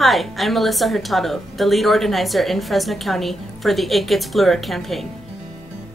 Hi, I'm Melissa Hurtado, the lead organizer in Fresno County for the It Gets Bluer campaign.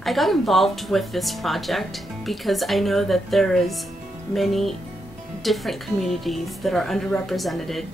I got involved with this project because I know that there is many different communities that are underrepresented,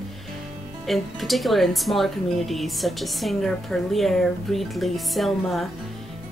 in particular in smaller communities such as Sanger, Parlier, Reedley, Selma,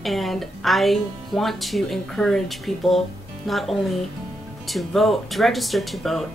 and I want to encourage people not only to vote, to register to vote,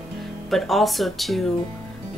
but also to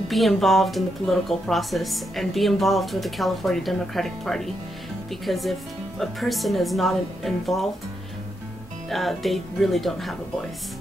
be involved in the political process and be involved with the California Democratic Party because if a person is not involved, uh, they really don't have a voice.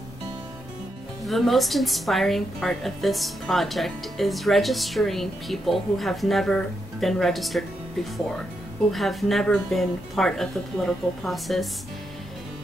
The most inspiring part of this project is registering people who have never been registered before, who have never been part of the political process,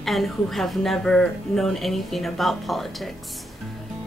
and who have never known anything about politics.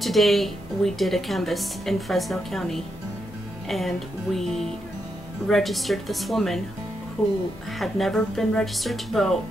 Today we did a canvas in Fresno County and we registered this woman who had never been registered to vote,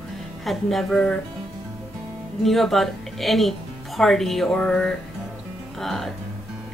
had never knew about any party or uh,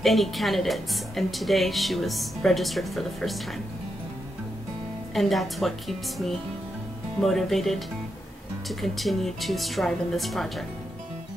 any candidates, and today she was registered for the first time. And that's what keeps me motivated to continue to strive in this project.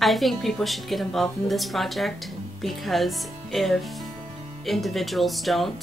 I think people should get involved in this project because if individuals don't,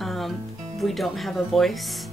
um, we don't have a voice,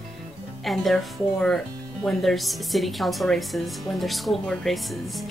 and therefore, when there's city council races, when there's school board races,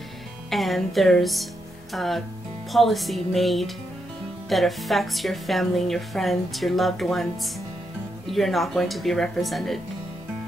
and there's a policy made that affects your family and your friends, your loved ones, you're not going to be represented.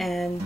And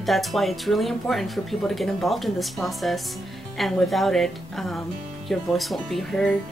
that's why it's really important for people to get involved in this process and without it, um, your voice won't be heard.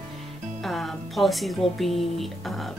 Uh, policies will be uh,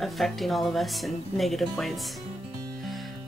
affecting all of us in negative ways.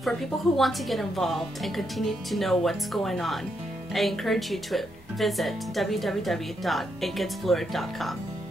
For people who want to get involved and continue to know what's going on, I encourage you to visit www.itgetsbluer.com.